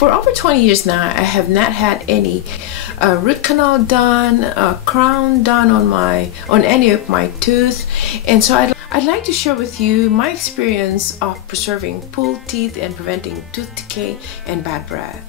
For over 20 years now, I have not had any uh, root canal done, uh, crown done on my on any of my tooth, and so I'd, I'd like to share with you my experience of preserving pulled teeth and preventing tooth decay and bad breath.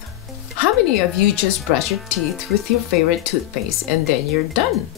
How many of you just brush your teeth with your favorite toothpaste and then you're done?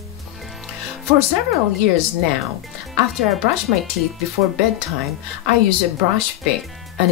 For several years now, after I brush my teeth before bedtime, I use a brush pick, an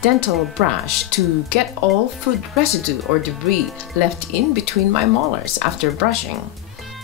interdental brush, to get all food residue or debris left in between my molars after brushing.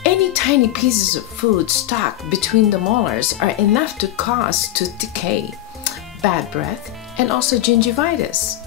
Any tiny pieces of food stuck between the molars are enough to cause tooth decay, bad breath, and also gingivitis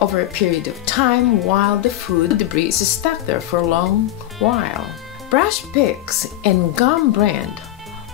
over a period of time while the food debris is stuck there for a long while. Brush picks and gum brand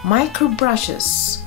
micro brushes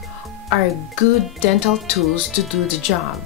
are good dental tools to do the job.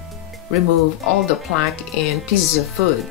Remove all the plaque and pieces of food.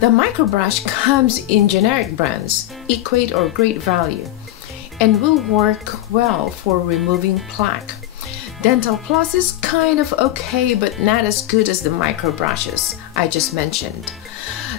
The micro brush comes in generic brands, Equate or Great Value, and will work well for removing plaque. Dental Plus is kind of okay, but not as good as the micro brushes I just mentioned.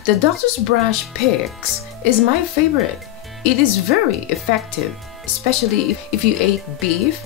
The Doctor's Brush Picks is my favorite it is very effective, especially if, if you ate beef,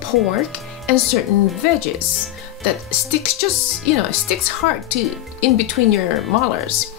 pork, and certain veggies that sticks just, you know, sticks hard to in between your molars.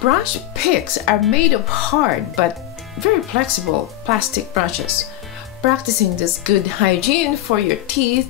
Brush picks are made of hard but very flexible plastic brushes. Practicing this good hygiene for your teeth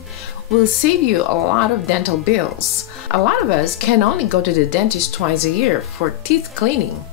will save you a lot of dental bills. A lot of us can only go to the dentist twice a year for teeth cleaning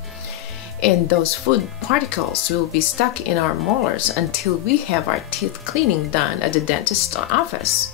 and those food particles will be stuck in our molars until we have our teeth cleaning done at the dentist's office.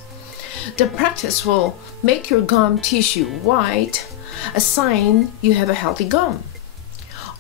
The practice will make your gum tissue white, a sign you have a healthy gum.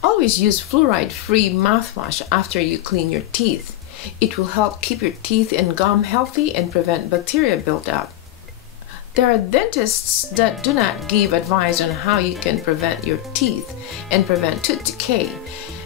Always use fluoride-free mouthwash after you clean your teeth. It will help keep your teeth and gum healthy and prevent bacteria buildup. There are dentists that do not give advice on how you can prevent your teeth and prevent tooth decay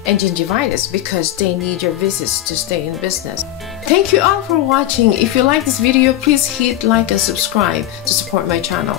and gingivitis because they need your visits to stay in business. Thank you all for watching. If you like this video, please hit like and subscribe to support my channel.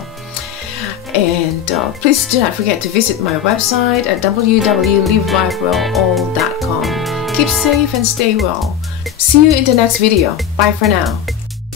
And uh, please do not forget to visit my website at www.livelifewellall.com. Keep safe and stay well. See you in the next video. Bye for now.